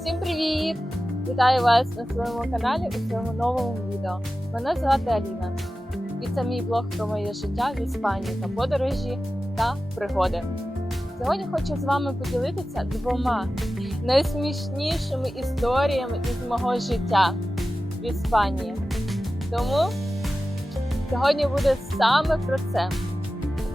Усім привіт! Вітаю вас на своєму каналі у своєму новому відео. Мене звати Аліна, і це мій блог про моє життя в Іспанії та подорожі та пригоди. Сьогодні хочу з вами поділитися двома найсмішнішими історіями із мого життя в Іспанії. Тому сьогодні буде саме про це.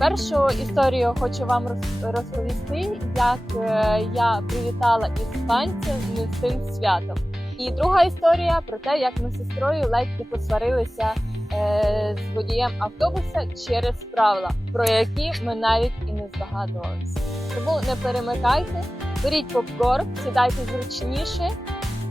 Першу історію хочу вам роз- розповісти, як е, я привітала іспанців з цим святом. І друга історія про те, як ми з сестрою ледь не посварилися е, з водієм автобуса через правила, про які ми навіть і не здогадувалися. Тому не перемикайте, беріть попкорн, сідайте зручніше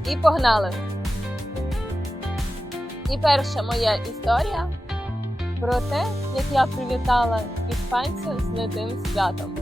і погнали. І перша моя історія про те, як я привітала іспанців з не святом.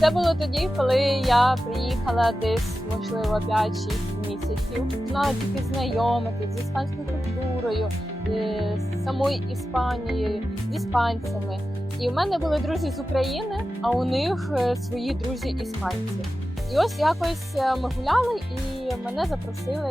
Це було тоді, коли я приїхала десь, можливо, 5-6 місяців. Знала тільки знайомитися з іспанською культурою, е, з самою Іспанією, з іспанцями. І в мене були друзі з України, а у них е, свої друзі іспанці. І ось якось е, ми гуляли, і мене запросили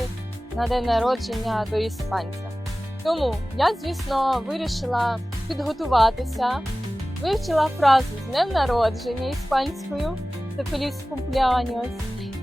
на день народження до іспанця. Тому я, звісно, вирішила підготуватися, вивчила фразу з днем народження іспанською, це Feliz cumpleaños.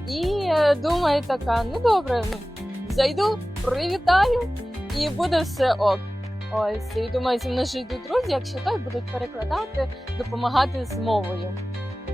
І е, думаю, така, ну добре, ну, зайду, привітаю, і буде все ок. Ось, і думаю, зі мною ж йдуть друзі, якщо той будуть перекладати, допомагати з мовою.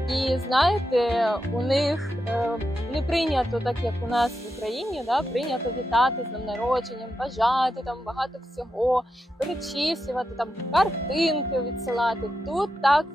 І знаєте, у них е, не прийнято, так як у нас в Україні, да, прийнято вітати з днем народженням, бажати там багато всього, перечислювати там картинки відсилати. Тут так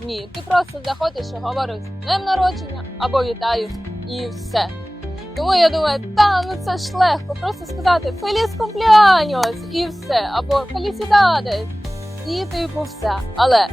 ні. Ти просто заходиш і говориш з днем народження або вітаю, і все. Тому я думаю, та ну це ж легко, просто сказати Feliz cumpleaños і все, або Felicidades, і типу все. Але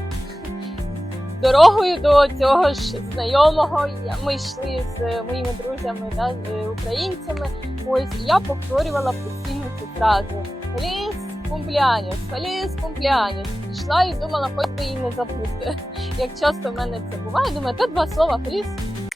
дорогою до цього ж знайомого ми йшли з моїми друзями да, з українцями. Ось я повторювала постійно цю фразу Feliz cumpleaños, Feliz cumpleaños. Йшла і думала, хоч би її не забути. Як часто в мене це буває, думаю, та два слова Feliz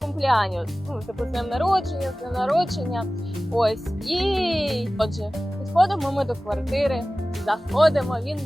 cumpleaños. Ну, типу з днем народження, з днем народження. Ось. І отже, підходимо ми до квартири, заходимо, він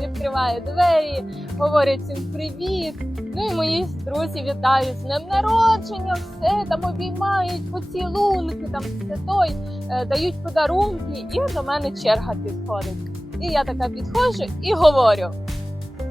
відкриває двері, говорить всім привіт. Ну і мої друзі вітають з днем народження, все там обіймають поцілунки, там все той, е, дають подарунки, і до мене черга підходить. І я така підходжу і говорю: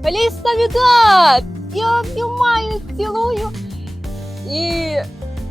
Feliz Navidad! І обіймаю, цілую. І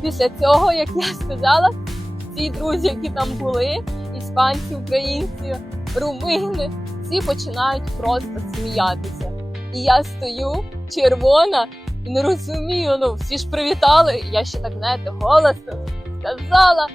після цього, як я сказала, всі друзі, які там були, іспанці, українці, румини, всі починають просто сміятися. І я стою червона і не розумію. Ну всі ж привітали. Я ще так знаєте, голосно сказала.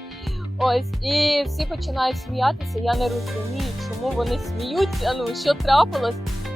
Ось, і всі починають сміятися. Я не розумію, чому вони сміються. Ну що трапилось.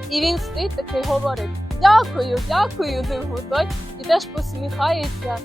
І він стоїть такий говорить: Дякую, дякую, диву той, і теж посміхається.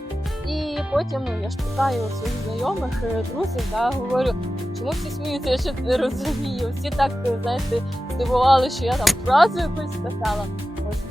І потім ну я ж питаю своїх знайомих е, друзів, да, говорю, чому всі сміються, я ще не розумію. Всі так знаєте, здивували, що я там фразу якусь сказала.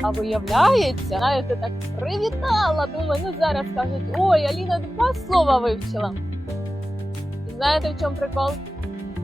А виявляється, знаєте, так привітала. Думаю, ну зараз кажуть, ой, Аліна два слова вивчила. І знаєте, в чому прикол?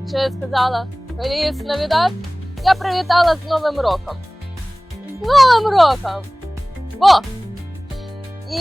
Що я сказала? Феліс Навідат, я привітала з Новим роком. З Новим роком! Бо! І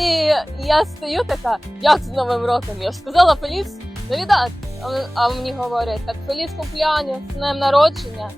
я стою така, як з Новим роком? Я ж сказала Феліс Навідат. А вони- мені говорять, так Феліс Кумпляню, з днем народження.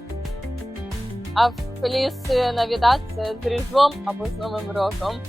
А Феліс Навідат це з Різдвом або з Новим роком.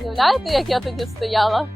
Уявляєте, як я тоді стояла?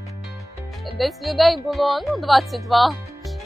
Десь людей було ну, 22.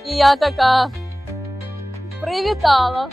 І я така привітала.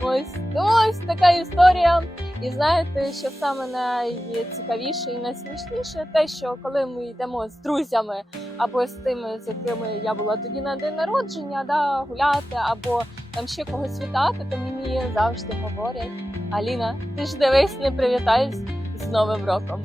Ось, ось така історія. І знаєте, що саме найцікавіше і найсмішніше, те, що коли ми йдемо з друзями або з тими, з якими я була тоді на день народження, да, гуляти, або там ще когось вітати, то мені завжди говорять: Аліна, ти ж дивись, не привітаюсь з Новим роком.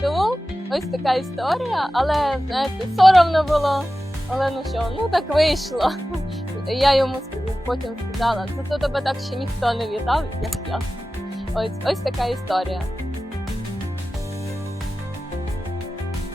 Тому ось така історія, але знаєте, соромно було. Але ну що, ну так вийшло. Я йому потім сказала, зато тебе так ще ніхто не вітав, як я. Ось ось така історія.